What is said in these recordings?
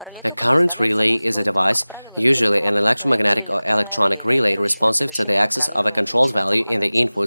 Реле тока представляет собой устройство, как правило, электромагнитное или электронное реле, реагирующее на превышение контролируемой величины выходной цепи.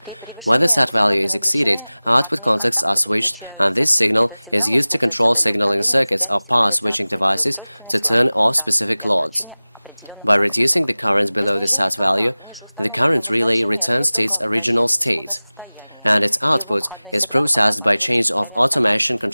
При превышении установленной величины выходные контакты переключаются. Этот сигнал используется для управления цепями сигнализации или устройствами силовой коммутации для отключения определенных нагрузок. При снижении тока ниже установленного значения реле тока возвращается в исходное состояние, и его входной сигнал обрабатывается цепями автоматики,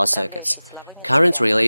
управляющей силовыми цепями.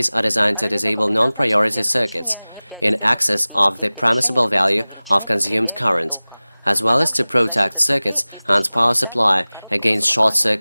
Реле тока предназначены для отключения неприоритетных цепей при превышении допустимой величины потребляемого тока, а также для защиты цепей и источников питания от короткого замыкания,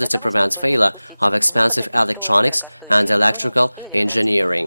для того, чтобы не допустить выхода из строя дорогостоящей электроники и электротехники.